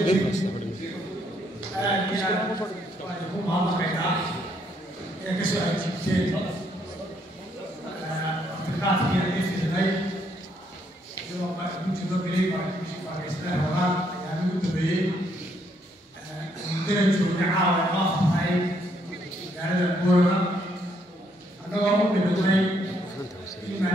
Io Birgos. Eh, mi ha fatto een mamma che ha, e che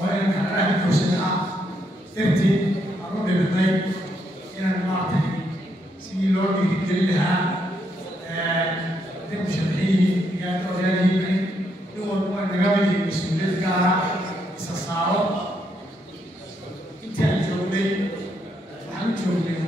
oo in xaqaahi fursada ah darteed aan u dhibnay inaan maaragtay sidii loo dhiirigelin lahaa dib sharciyihii iyo odayaalihiin in walba ay naga mid yihiin mas'uuliyad gaara isa saaro intii aan joognay waxaan joognay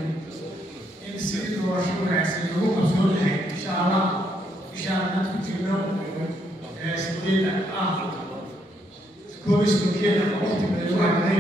in sidii doorasho wanaagsan lagu qabsoon lahay insha allah allah ku jirno sideeda ah koob iyo soddonkeeda waqti bay lagu hadlay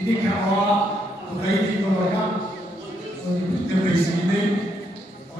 idinka oo duqaydii gobolka oo ku dambaysiinay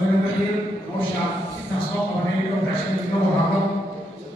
ina wixii hawsha intaan soo qabanay oo gashan iga warramo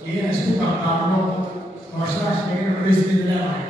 iyo inaan isku dardaarno doorashadaas sheegana culayskeeda leedahay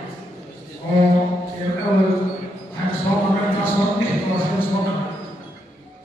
oo awal waxaan soo marnay intaasoo lix doorasho soo galay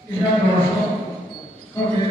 lixdaa doorasho kolkay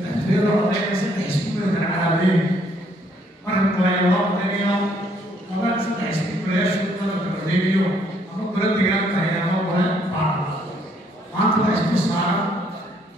madaxtooyada odayga saddex isku midan calaamadeyn marka goleelo odaygayo laba saddex isku goleyaashu dalabka odaygayo ama gole deegaanka haya ama gole baarla maanta waxaa isku saaran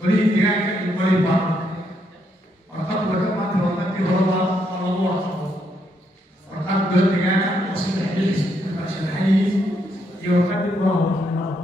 golihii deegaanka iyo golihii baarla warqad waka maanta wadadii horeba waa lagu warqabo warqad deegaanka oo saddex lix markaa sharaxan yihiin iyo warqadii waa warqanimada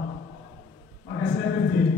marka sidaa darteed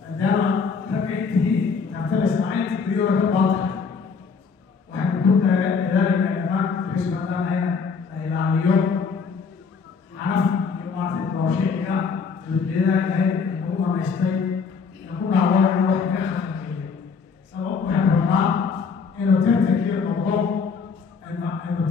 maadaama ragga intii tartalaysa inta guryo ka baanta waxaan ku dadaalaynaa dhammaan rasuuladaanayna la ilaaliyo xanaf iyo maaragtay doorashayga dowladnimada ilahay lagu manaystay lagu dhaawanayo wax inuu tartankiiyo noqdo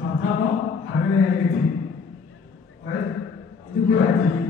tartano xargadaha iga tegi idinku haddii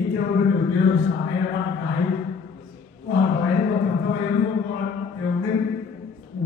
inta uga dowladnimada saameeya dhaqanka ahayd waxaa rabaa in la tartamayo nin walba ee nin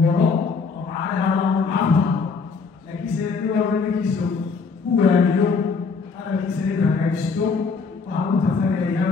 wado oo macnaha ama macafa laakiinse nin walba ninkiisa ku waaniyo hadalkiisa in hagaajisto waxaa lagu tartamayaa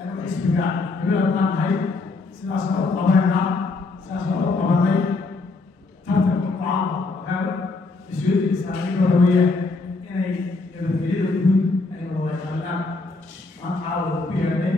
anu xisbiga dowladda daan ahay sidaas waa u qabanaynaa sidaas waa u qabanay tartanka go'aan waxaa mas'uuliyadda islaamiga hore weeyaan inay nabadgelyada guud ay wada yaqaanaan maan caawa ku yeelnay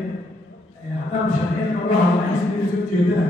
haddaan sharciyada uga hadla xisbiga soo jeedana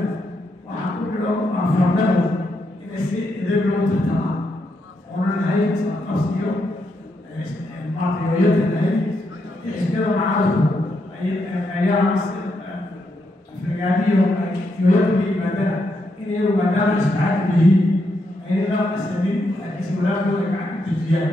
waxaan ku xidho afardadu inay si edeb loogu tartamaan oonan lahayn sabqas iyo maartay hooyada lahayn xisbiyada macaalku ayaa afragaadiyo hooyada ka yimaadana in iyagu maadaama ismacadku yihiin ayna la qasanin laakiinse walaakooda gacan ku dejiyaan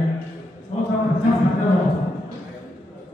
sababtoo marka tartan hadday noqoto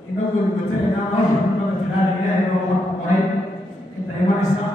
inagu matalaynaa nolosha kubada filaada ilaahay baa waa ku qoray inta imanaysa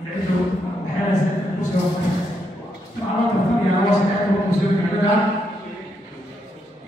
iyo cidda waxeelaysa ku soo waxaa loo tartamayaa laba saddex toban ku soo ficnada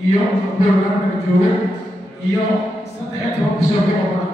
iyo gobolka joogo iyo saddex toban ku soo gobolka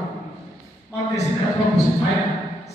markay saddex toban ku soo tahay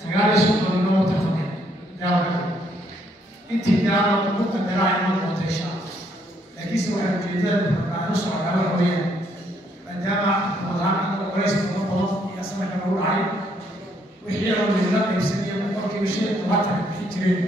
sagaal iyo soddon intii daala ugu qadaraa iman doonta insha laakiinse waxaa ujeedada aan u socdaa waxa weeyaan maadaama wadahaan anaga culays badan badan iyo sanadka nagu dhacay wixii aan lagula qaybsanayo boqolkiiba shan iyo bixin jireen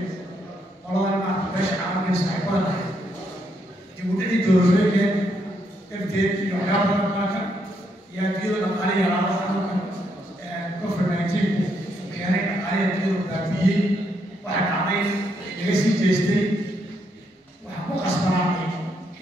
qoladan maarka beesha caalamka saaxiibada dhahay dib u dhici doorashooyinkeen darteed iyo waxyaaba badan qaaka iyo adduunyada dhaqaale yaraada xanuunka covid nineteen keenay dhaqaale adduunyada baabiyey waxaa dhacday laga sii jeestay waxaa ku qasbanaatay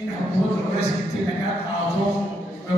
in xukuumadda culayska intii laga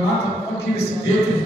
maanta boqolkiiba sideetan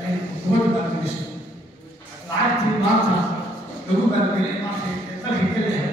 ay xukuumadda maalgeliso lacagtii maanta lagu maalgeliyay maanta ee ka lehay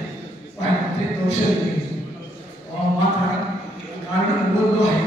waxay noqotay doorashada geli oo maanta qaalin awood loo hayo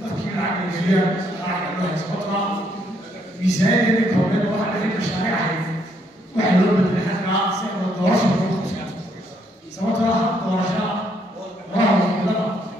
dadkii lacag la geliyaan lacag loo hayo dhexi mashaariic ahayd. Waxaa loo bedelay xaggaa si oo doorasha sababtoo ah doorasha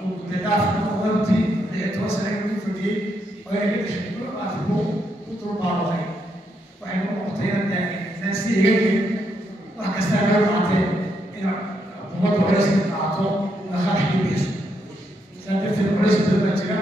uu gudadaafka udantii lix toban sane inuu fadhiyey oo ay ka dhashay maarta ku ku dulbaaroday waxay si iga gelin wax kastaa loo qaatee in xukuumadda culayska qaato kharaxkii bixiso saa darteed culays badan baa jira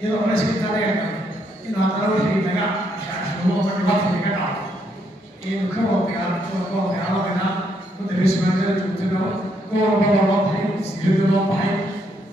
iyadoo culayska intaa laga qaato in haddana wixii naga shacashoomo ama dhibaata naga dhaco inuu ka wadagaan ka somaliland joogtana gobolba waa loo baxay siirada loo baxay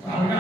waxaa laga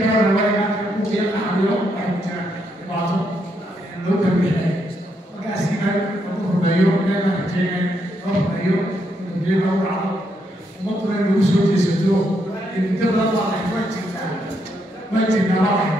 kaloo rabaa inuu biyo qaxabiyo waxay ku jiraan dhibaato loo karbixinay markaas inay lagu rumeeyo inayna rajeynay loo rumeeyo biyo lagu dhacdo ummaduna lagu soo jeesato muddo badan baa lahay way jirtaa way jirtaa lahay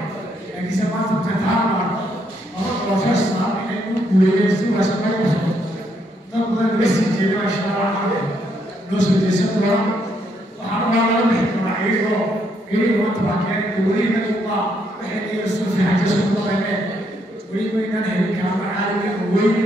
laakiinse maanta laba doorasho saan inay u guuleeyeen si wanaagsan may u socoto dad badan laga sii jeeday waa shaqada loo soo jeesan doona waxaana waa laga bixi doonaa iyagoo iyagoo maanta waa keenay dowladihii dadkuba waxay iyaga soo fiican ka soo noqoneen weli weynaan helin kaama caalami oo weyn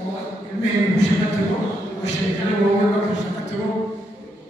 oo ilmahayna ku shaqo tago oo shirkado waaweyn marka shaqo tago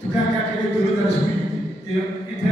dukaankaa kale dowladda lasku yimid dee inta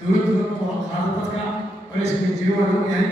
dowladdu wada qaado dadka culayska jiro waa loo yahay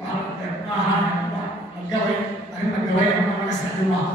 waxa maaha la gabay arrin la gabay ama laga saxday maaha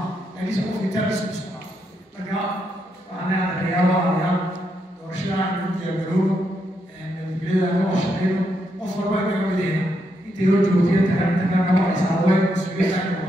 qof walba midayna intay loo joogtiya tahay inta kama xisaabeen mas'uuliyadda inuu